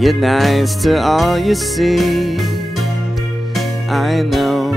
You're nice to all you see. I know,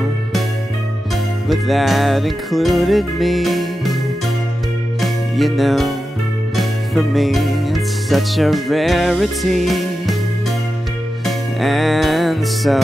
but that included me. You know, for me, it's such a rarity. And so,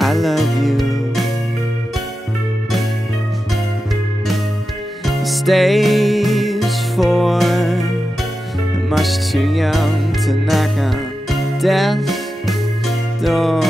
I love you. Four, much too young to knock on death's door.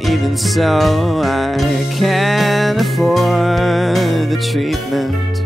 Even so, I can't afford the treatment.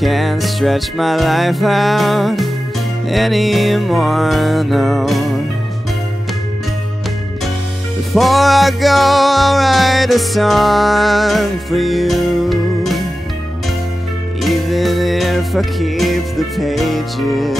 Can't stretch my life out anymore, no. Before I go, I'll write a song for you. Even if I keep the pages.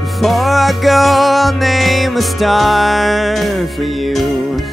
Before I go, I'll name a star for you.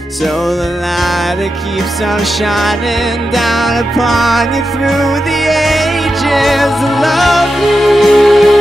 So the light that keeps on shining down upon you through the ages. I love you.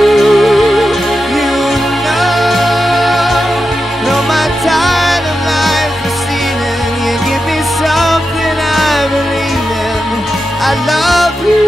I love you.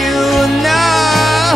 You know,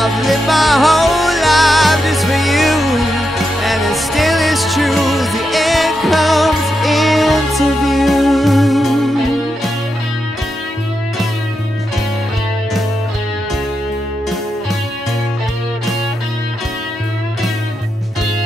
I've lived my whole life just for you, and it still is true. The end comes into view.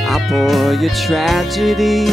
I bore your tragedies,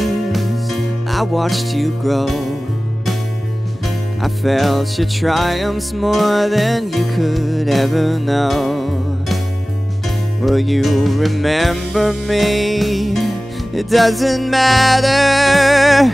I watched you grow. I felt your triumphs more than you could ever know. Will you remember me? It doesn't matter.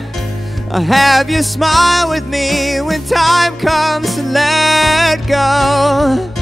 I'll have you smile with me when time comes to let go.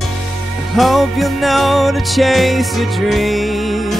I hope you'll know to chase your dreams,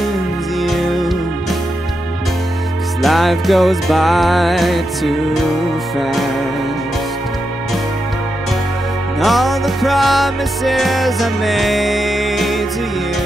life goes by too fast. And all the promises I made to you,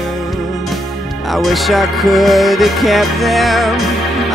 I wish I could have kept them.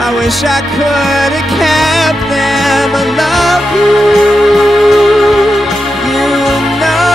I wish I could have kept them. I love you. You know,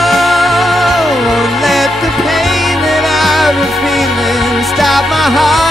won't let the pain that I've feeling stop my heart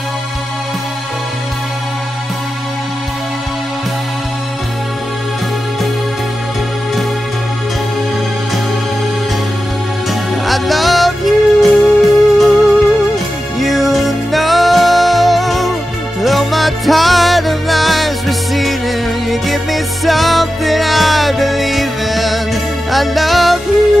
I believe in. I love you.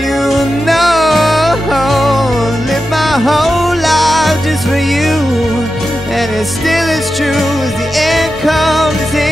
You know, live my whole life just for you. And it still is true as the end comes in.